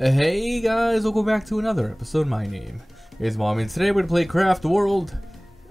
Hey guys, welcome back to another episode. My name is Mabi, and today we're gonna play Craft World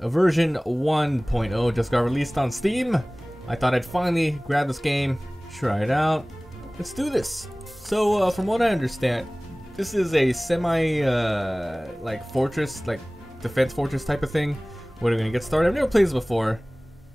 version 1.0. Just got released on Steam. I thought I'd finally grab this game, try it out. Let's do this. So, uh, from what I understand, this is a semi, uh, like fortress, like defense fortress type of thing. We're gonna get started. I've never played this before,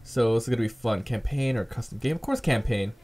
so this is gonna be fun. Campaign or custom game? Of course, campaign.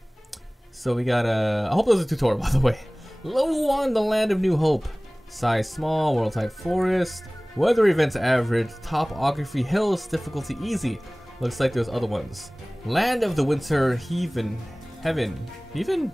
So we got a. Uh, I hope there's a tutorial, by the way. Level 1, the Land of New Hope. Size small, world type forest. Weather events average. Topography hills, difficulty easy. Looks like there's other ones. Land of the Winter Heaven. Heaven. Heaven?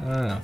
I don't know.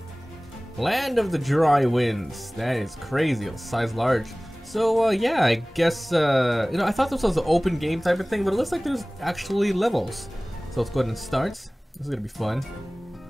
Land of the Dry Winds. That is crazy. Size large. So, uh, yeah, I guess, uh, you know, I thought this was an open game type of thing, but it looks like there's actually levels. So let's go ahead and start. This is gonna be fun.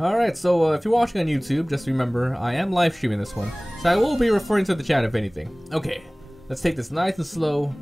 Alright, so uh, if you're watching on YouTube, just remember, I am live streaming this one. So I will be referring to the chat if anything. Okay, let's take this nice and slow.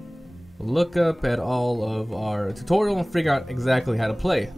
Look up at all of our tutorial and figure out exactly how to play.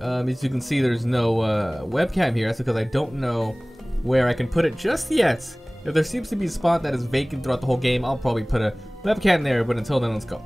Um, as you can see, there's no uh, webcam here. That's because I don't know where I can put it just yet. If there seems to be a spot that is vacant throughout the whole game, I'll probably put a webcam there, but until then, let's go.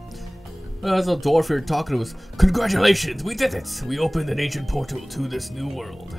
Uh, dwarf here talking to us. Congratulations, we did it! We opened an ancient portal to this new world.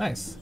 Nice.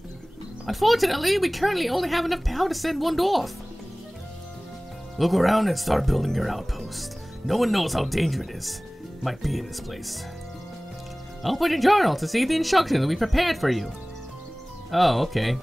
Unfortunately, we currently only have enough power to send one dwarf. Look around and start building your outpost. No one knows how dangerous it is. Might be in this place. Open your journal to see the instructions that we prepared for you. Oh, okay.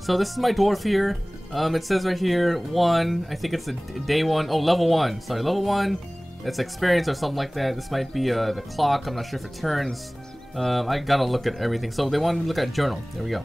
So this is my dwarf here. Um, it says right here, one, I think it's a day one, oh, level one, sorry, level one. It's experience or something like that. This might be uh, the clock, I'm not sure if it turns. Um, I gotta look at everything. So they want to look at journal. There we go.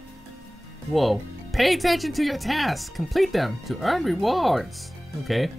Whoa. Pay attention to your tasks. Complete them to earn rewards. Okay.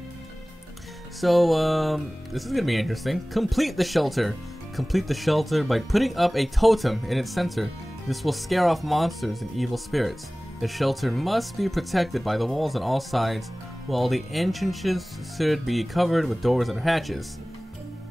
So, um, this is gonna be interesting. Complete the shelter. Complete the shelter by putting up a totem in its center. This will scare off monsters and evil spirits. The shelter must be protected by the walls on all sides, while the entrances should be covered with doors and hatches.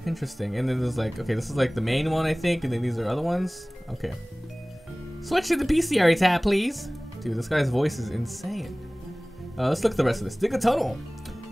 Interesting. And then there's like, okay, this is like the main one, I think, and then these are other ones. Okay. Switch to the bestiary tab, please. Dude, this guy's voice is insane. Uh, let's look at the rest of this. Dig a tunnel.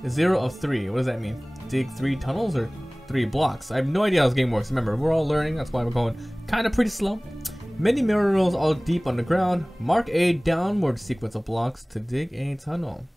Zero of three. What does that mean? Dig three tunnels or three blocks? I have no idea how this game works. Remember, we're all learning. That's why we're going kind of pretty slow. Many minerals all deep underground. Mark a downward sequence of blocks to dig a tunnel.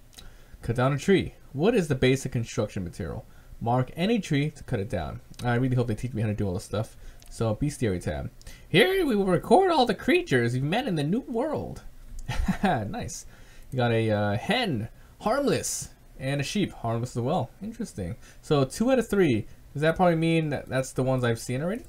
Cut down a tree. What is the basic construction material? Mark any tree to cut it down. I really hope they teach me how to do all this stuff. So, bestiary tab. Here we will record all the creatures you've met in the new world. nice. You got a uh, hen, harmless, and a sheep, harmless as well. Interesting. So, two out of three. Does that probably mean that that's the ones I've seen already?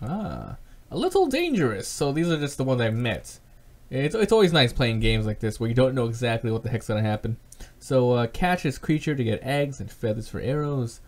Ah, a little dangerous. So these are just the ones I've met. It's, it's always nice playing games like this where you don't know exactly what the heck's gonna happen. So uh, catch this creature to get eggs and feathers for arrows.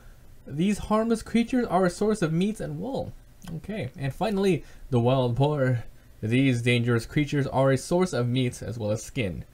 These harmless creatures are a source of meat and wool. Okay, and finally, the wild boar. These dangerous creatures are a source of meat as well as skin,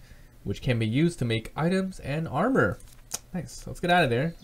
which can be used to make items and armor. Nice, let's get out of there.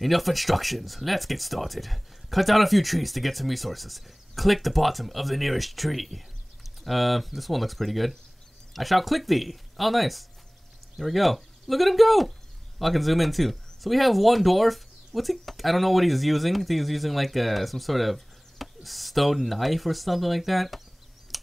Enough instructions, let's get started. Cut down a few trees to get some resources. Click the bottom of the nearest tree. Uh, this one looks pretty good. I shall click thee. Oh, nice. There we go. Look at him go! I can zoom in too. So we have one dwarf What's he? I don't know what he's using. He's using like uh, some sort of stone knife or something like that.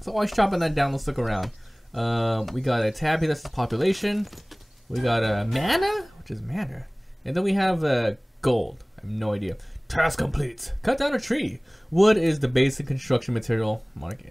So while he's chopping that down, let's look around. Um, we got a tab here that's population. We got a mana, which is mana. And then we have uh, gold. I have no idea. Task complete. Cut down a tree. Wood is the basic construction material.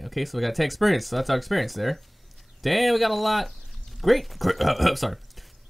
Okay, so we got 10 experience. So that's our experience there. Damn, we got a lot. Great. Great uh, sorry.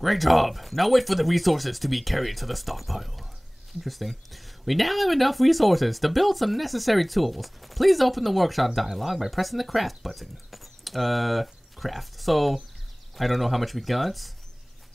Great job. Now wait for the resources to be carried to the stockpile. Interesting. We now have enough resources to build some necessary tools. Please open the workshop dialog by pressing the craft button. Uh, craft. So, I don't know how much we got. This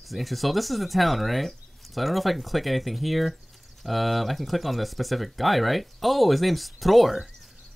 is interesting. So this is the town, right? So I don't know if I can click anything here. Um, I can click on the specific guy, right? Oh, his name's Tror.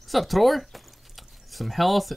What's up, Tror? Some health,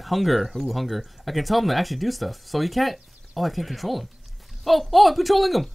hunger. Ooh, hunger. I can tell him to actually do stuff. So he can't. Oh, I can't control him. Oh, oh, I'm controlling him.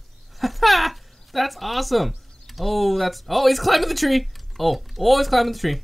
That's awesome. Oh, that's... Oh, he's climbing the tree. Oh, oh, he's climbing the tree.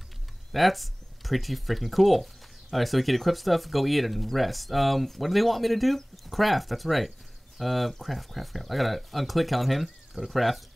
That's pretty freaking cool. All right, so we can equip stuff, go eat, and rest. Um, what do they want me to do? Craft, that's right. Uh, craft, craft, craft. I gotta unclick on him. Go to craft.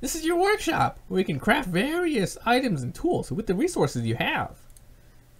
This is your workshop where you can craft various items and tools with the resources you have.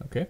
Okay.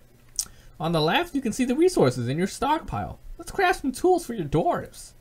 On the left, you can see the resources in your stockpile. Let's craft some tools for your dwarves.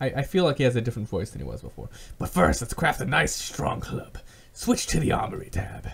I, I feel like he has a different voice than he was before. But first, let's craft a nice strong club. Switch to the armory tab.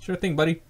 Sure thing, buddy.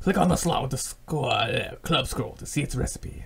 Click on the slot with the uh, club scroll to see its recipe.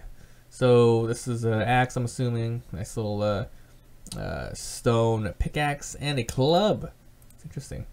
So this is an axe, I'm assuming. Nice little uh, uh, stone pickaxe and a club. It's interesting.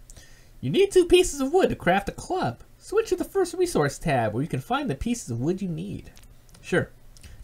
You need two pieces of wood to craft a club. Switch to the first resource tab where you can find the pieces of wood you need. Sure.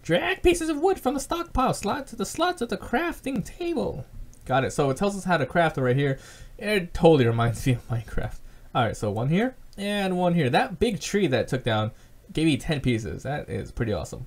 Drag pieces of wood from the stockpile slot to the slots of the crafting table. Got it. So it tells us how to craft it right here. It totally reminds me of Minecraft. Alright, so one here and one here. That big tree that took down gave me 10 pieces. That is pretty awesome.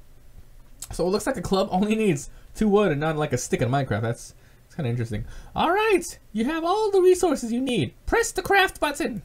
So it looks like a club only needs two wood and not like a stick in Minecraft. That's, that's kind of interesting. Alright, you have all the resources you need. Press the craft button.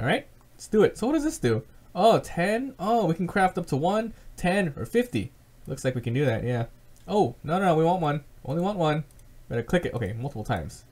Alright, let's do it. So what does this do? Oh, 10? Oh, we can craft up to 1, 10, or 50. Looks like we can do that, yeah. Oh, no, no, no, we want one. Only want one. Better click it. Okay, multiple times.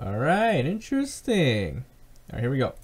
Alright, interesting. Alright, here we go.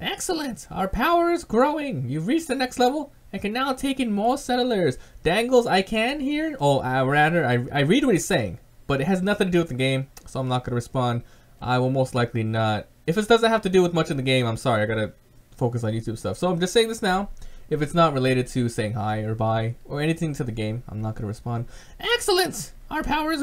Excellent! Our power is growing. You've reached the next level and can now take in more settlers. Dangles, I can hear. Oh, uh, rather, I, I read what he's saying, but it has nothing to do with the game, so I'm not going to respond. I will most likely not. If it doesn't have to do with much in the game, I'm sorry. I got to focus on YouTube stuff. So I'm just saying this now. If it's not related to saying hi or bye or anything to the game, I'm not going to respond. Excellent! Our power is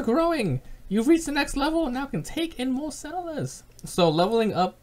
growing. You've reached the next level and now can take in more settlers. So leveling up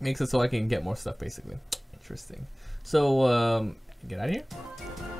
makes it so I can get more stuff, basically. Interesting. So, um, get out of here.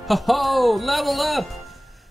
Ho ho! Level up!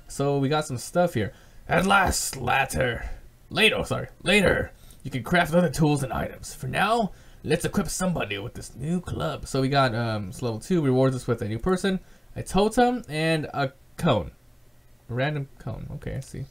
So we got some stuff here. At last, later. Later, sorry, later, you can craft other tools and items. For now, let's equip somebody with this new club. So we got um, level two rewards us with a new person, a totem, and a cone. A random cone. Okay, I see.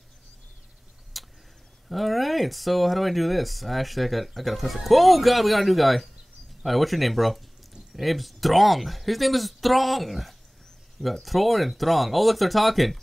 All right. So how do I do this? Actually, I got I gotta press it. Oh God, we got a new guy. All right, what's your name, bro? Name's Strong. His name is Strong. We got Thor and Throng. Oh, look, they're talking.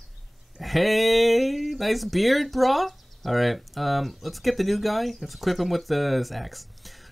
Hey, nice beard, bro. All right, um, let's get the new guy. Let's equip him with the axe.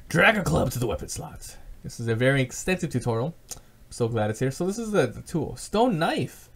Drag a club to the weapon slots. This is a very extensive tutorial. I'm so glad it's here. So this is the, the tool. Stone knife.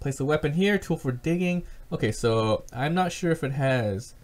Place the weapon here. Tool for digging. Okay, so I'm not sure if it has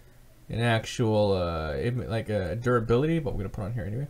an actual uh, like a durability, but we're gonna put on here anyway.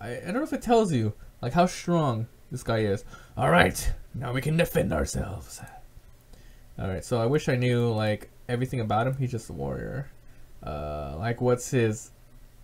I, I don't know if it tells you like how strong this guy is. All right, now we can defend ourselves. All right, so I wish I knew like everything about him. He's just a warrior. Uh, like what's his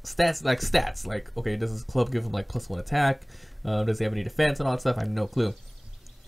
stats? Like stats. Like okay, does this club give him like plus one attack? Uh, does he have any defense and all that stuff? I have no clue.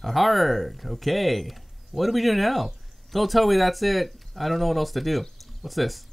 Hard. Okay. What do we do now? Don't tell me that's it. I don't know what else to do. What's this?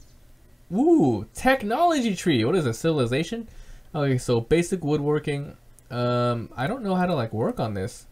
Ooh, technology tree. What is it? Civilization? Okay, so basic woodworking. Um, I don't know how to like work on this.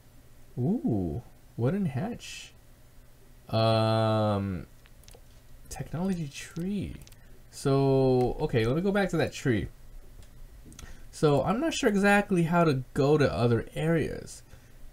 Ooh, wooden hatch. Um, technology tree. So, okay, let me go back to that tree. So, I'm not sure exactly how to go to other areas.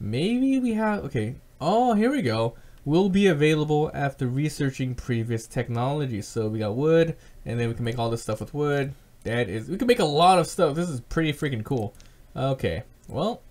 Maybe we have, okay. Oh, here we go. Will be available after researching previous technology. So we got wood, and then we can make all this stuff with wood. That is, we can make a lot of stuff. This is pretty freaking cool. Okay, well,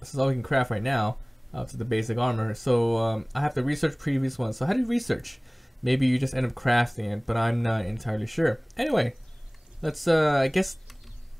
this is all we can craft right now up to the basic armor. So um, I have to research previous ones. So how do you research? Maybe you just end up crafting it, but I'm not entirely sure. Anyway, let's, uh, I guess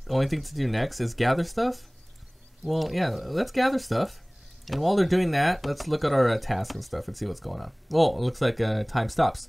the only thing to do next is gather stuff. Well, yeah, let's gather stuff. And while they're doing that, let's look at our uh, tasks and stuff and see what's going on. Well, it looks like uh, time stops.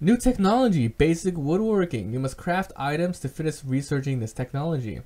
New technology, basic woodworking. You must craft items to finish researching this technology.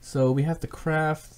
So we have to craft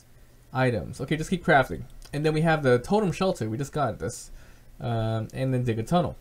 items. Okay, just keep crafting. And then we have the totem shelter. We just got this. Um, and then dig a tunnel.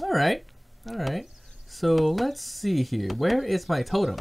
Alright. Alright. So let's see here. Where is my totem?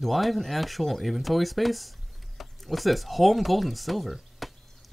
Do I have an actual inventory space? What's this? Home, gold, and silver.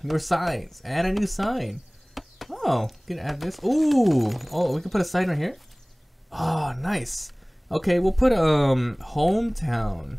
Your signs. Add a new sign. Oh, we can add this. Ooh. Oh, we can put a sign right here. Oh, nice. Okay, we'll put um hometown.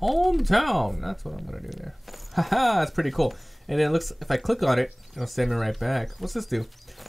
Hometown. That's what I'm gonna do there. Haha, that's pretty cool. And then it looks if I click on it, it'll send me right back. What's this do?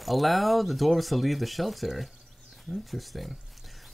Allow the dwarves to leave the shelter. Interesting.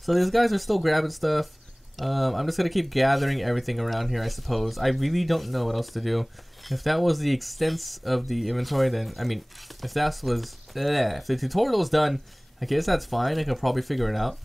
So these guys are still grabbing stuff. Um, I'm just gonna keep gathering everything around here, I suppose. I really don't know what else to do. If that was the extent of the inventory, then I mean, if that was eh, if the tutorial was done, I guess that's fine. I could probably figure it out.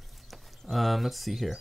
Um, let's see here.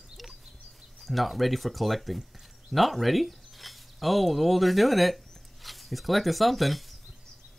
Not ready for collecting. Not ready? Oh, well, they're doing it. He's collecting something.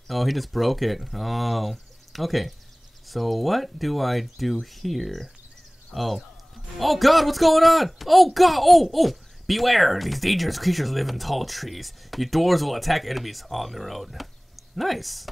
Oh, he just broke it. Oh, okay. So what do I do here? Oh. Oh god, what's going on? Oh god, oh, oh. Beware, these dangerous creatures live in tall trees. Your doors will attack enemies on their own. Nice.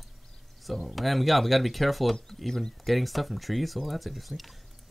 So, man, yeah, we gotta be careful of even getting stuff from trees. Well, that's interesting.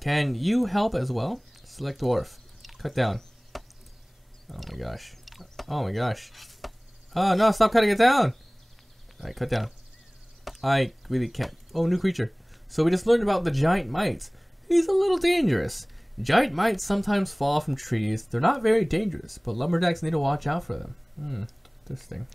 Can you help as well? Select dwarf. Cut down. Oh my gosh. Oh my gosh. Oh no, stop cutting it down. Alright, cut down. I really can't. Oh, new creature. So we just learned about the giant mites. He's a little dangerous. Giant mites sometimes fall from trees. They're not very dangerous, but lumberjacks need to watch out for them. Hmm, interesting.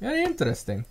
Very interesting.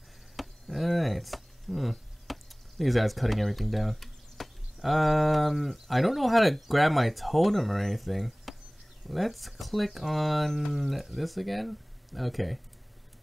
Alright. Hmm. These guys cutting everything down. Um, I don't know how to grab my totem or anything. Let's click on this again. Okay.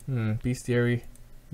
Hmm, bestiary.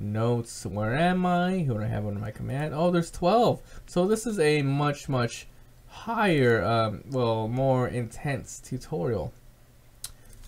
Notes. Where am I? Who do I have under my command? Oh, there's 12. So this is a much, much higher, um, well, more intense tutorial.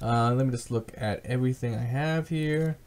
Uh, let me just look at everything I have here.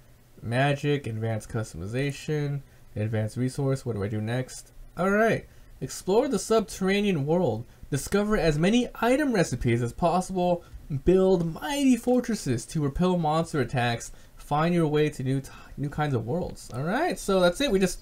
Magic, advanced customization, advanced resource. What do I do next? Alright. Explore the subterranean world. Discover as many item recipes as possible. Build mighty fortresses to repel monster attacks. Find your way to new new kinds of worlds. Alright, so that's it. We just,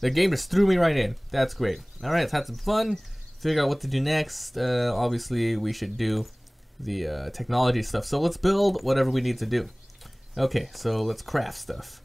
the game just threw me right in. That's great. Alright, let's have some fun. Figure out what to do next. Uh, obviously, we should do the uh, technology stuff. So let's build whatever we need to do. Okay, so let's craft stuff.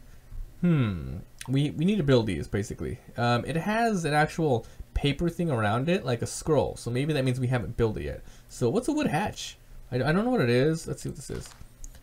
Hmm, we, we need to build these, basically. Um, it has an actual paper thing around it, like a scroll. So maybe that means we haven't built it yet. So what's a wood hatch? I, I don't know what it is. Let's see what this is.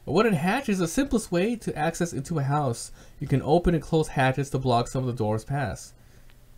A wooden hatch is the simplest way to access into a house. You can open and close hatches to block some of the doors pass.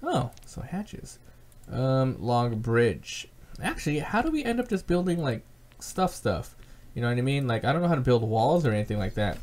Oh, so hatches. Um, long bridge. Actually, how do we end up just building like stuff stuff? You know what I mean? Like, I don't know how to build walls or anything like that.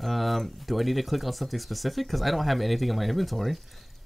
Um, do I need to click on something specific? Because I don't have anything in my inventory.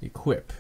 Equip.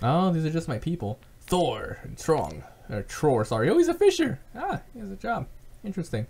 Oh, these are just my people. Thor and Trong. Or Tror, sorry. Oh, he's a fisher. Ah, he has a job. Interesting.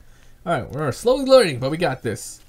Alright, we're slowly learning, but we got this.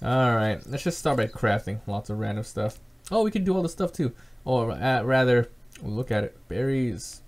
Alright, let's just start by crafting. Lots of random stuff. Oh, we can do all the stuff too. Or uh, rather, look at it. Berries.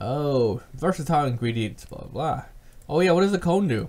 Oh, versatile ingredients, blah, blah. Oh yeah, what does the cone do?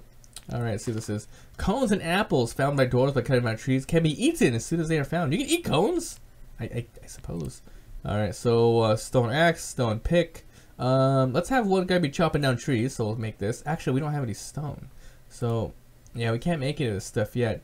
Alright, see what this is. Cones and apples found by dwarves by cutting down trees can be eaten as soon as they are found. You can eat cones? I, I, I suppose. Alright, so uh, stone axe, stone pick. Um, let's have one guy be chopping down trees, so we'll make this. Actually, we don't have any stone. So, yeah, we can't make any of this stuff yet.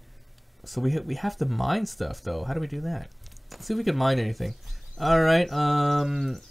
So we, ha we have to mine stuff, though. How do we do that? Let's see if we can mine anything. Alright, um,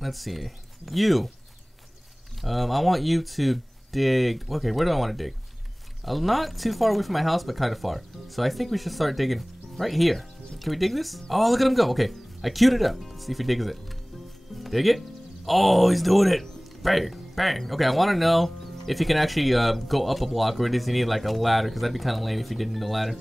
let's see. You. Um, I want you to dig. Okay, where do I want to dig? Uh, not too far away from my house, but kind of far. So I think we should start digging right here. Can we dig this? Oh, look at him go. Okay, I queued it up. Let's see if he digs it. Dig it? Oh, he's doing it. Bang, bang. Okay, I want to know if he can actually uh, go up a block or does he need like a ladder? Because that'd be kind of lame if he didn't need a ladder.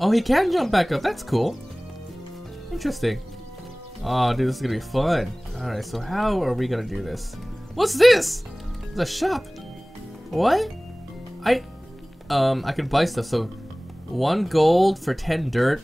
Oh, he can jump back up. That's cool. Interesting. Oh, dude, this is gonna be fun. Alright, so how are we gonna do this? What's this? The shop. What? I, um, I can buy stuff. So, one gold for 10 dirt.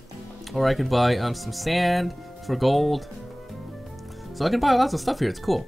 Or I can buy, um, some sand for gold. So I can buy lots of stuff here. It's cool.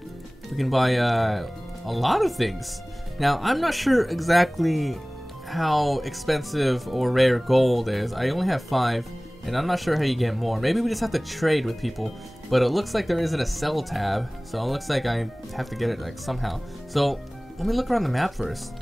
We can buy, uh, a lot of things. Now, I'm not sure exactly how expensive or rare gold is. I only have five, and I'm not sure how you get more. Maybe we just have to trade with people, but it looks like there isn't a sell tab, so it looks like I have to get it like somehow. So let me look around the map first.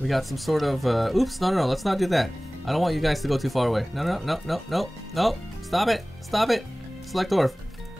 We got some sort of, uh, oops, no, no, no, let's not do that. I don't want you guys to go too far away. No, no, no, no, no, no, stop it, stop it. Select dwarf.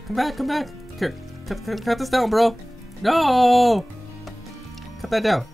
Come back, come back. Here, cut, cut, cut this down, bro. No! Cut that down.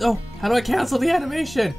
Oh, how do I cancel the animation?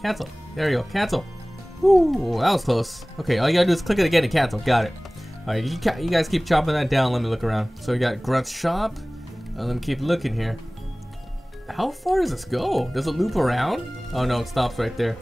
Cancel. There you go. Cancel. Woo, that was close. Okay, all you gotta do is click it again and cancel. Got it. Alright, you, you, guys keep chopping that down. Let me look around. So we got Grunt's shop. Uh, let me keep looking here. How far does this go? Does it loop around? Oh no, it stops right there.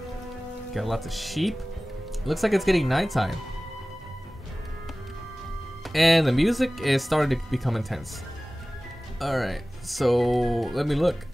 Got lots of sheep. Looks like it's getting nighttime. And the music is starting to become intense. Alright, so let me look.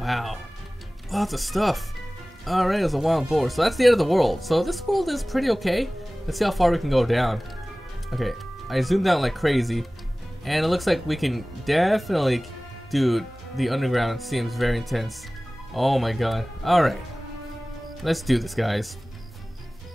Wow. Lots of stuff. Alright, it's a wild boar. So that's the end of the world. So this world is pretty okay. Let's see how far we can go down. Okay, I zoomed out like crazy. And it looks like we can definitely... Dude, the underground seems very intense. Oh my god. Alright. Let's do this, guys.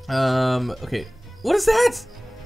Um, okay. What is that?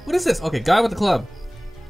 What is this? Okay, guy with the club.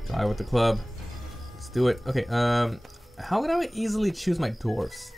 Guy with the club. Let's do it. Okay, um, how would I easily choose my dwarfs?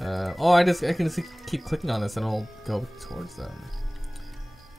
Uh, oh, I just, I can just keep clicking on this and I'll go towards them.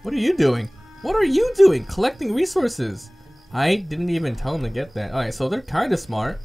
What are you doing? What are you doing? Collecting resources. I didn't even tell them to get that. Alright, so they're kind of smart.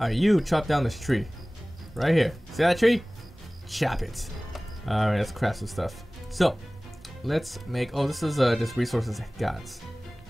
Alright, you chop down this tree. Right here. See that tree? Chop it. Alright, let's craft some stuff. So, let's make... Oh, this is uh, just resources gods.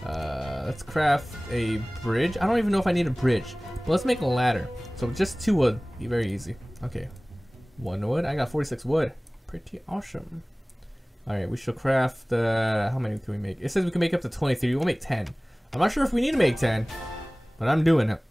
Uh, let's craft a bridge. I don't even know if I need a bridge. Let's make a ladder. So just two wood. Be very easy. Okay. One wood. I got 46 wood. Pretty awesome. Alright, we shall craft... Uh, how many can we make? It says we can make up to 23. We'll make 10. I'm not sure if we need to make 10. But I'm doing it.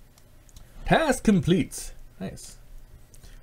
Task complete. Nice.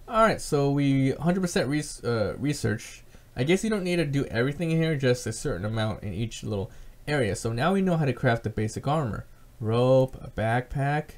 Alright, so we 100% res uh, research. I guess you don't need to do everything here, just a certain amount in each little area. So now we know how to craft the basic armor. Rope, a backpack.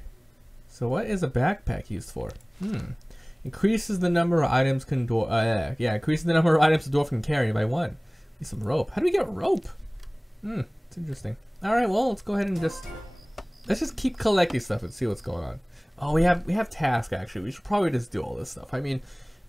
So what is a backpack used for? Hmm. Increases the number of items can dwarf. Uh, yeah, increases the number of items the dwarf can carry by one. Need some rope. How do we get rope? Hmm. It's interesting. All right. Well, let's go ahead and just let's just keep collecting stuff and see what's going on. Oh, we have we have task actually. We should probably just do all this stuff. I mean,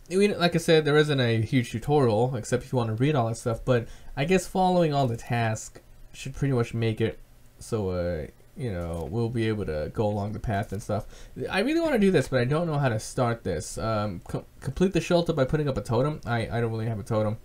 we, like I said, there isn't a huge tutorial except if you want to read all that stuff. But I guess following all the tasks should pretty much make it so uh, you know we'll be able to go along the path and stuff. I really want to do this, but I don't know how to start this. Um, co complete the shelter by putting up a totem. I I don't really have a totem,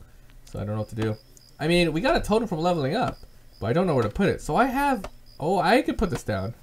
so I don't know what to do. I mean, we got a totem from leveling up, but I don't know where to put it. So I have. Oh, I could put this down.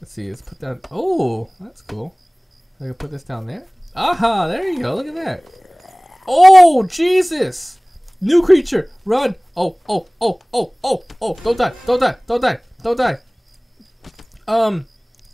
Let's see. Let's put that. Oh, that's cool. I can put this down there. Aha! There you go. Look at that. Oh, Jesus! New creature! Run! Oh, oh, oh, oh, oh, oh! Don't die! Don't die! Don't die! Don't die! Um,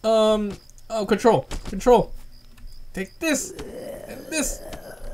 um, oh, control, control. Take this, and this.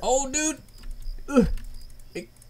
Oh, dude. Ugh.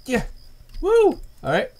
Yeah. Woo! Alright.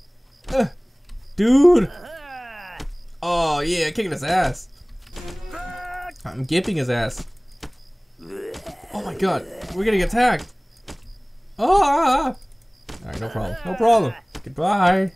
Uh. Dude! Oh, yeah, kicking his ass. I'm gipping his ass. Oh my god, we're getting attacked. Ah! Alright, no problem. No problem. Goodbye.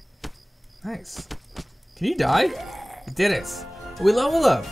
Nice. Can he die? He did it. We level up.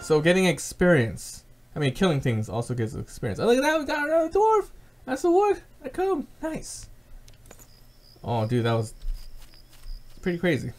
So getting experience. I mean, killing things also gives experience. Oh, look at that. We got another dwarf. That's the wood. I come. Nice. Oh, dude, that was pretty crazy.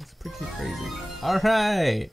It's pretty crazy. All right.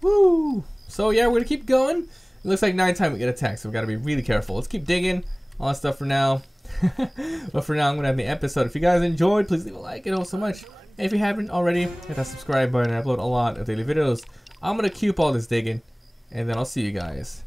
Woo. So yeah, we're gonna keep going. It looks like nine nighttime we get attacked, so we gotta be really careful. Let's keep digging. All that stuff for now. but for now, I'm to have the episode. If you guys enjoyed, please leave a like. It helps so much. And if you haven't already, hit that subscribe button. I upload a lot of daily videos. I'm going to keep all this digging. And then I'll see you guys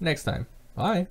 next time. Bye.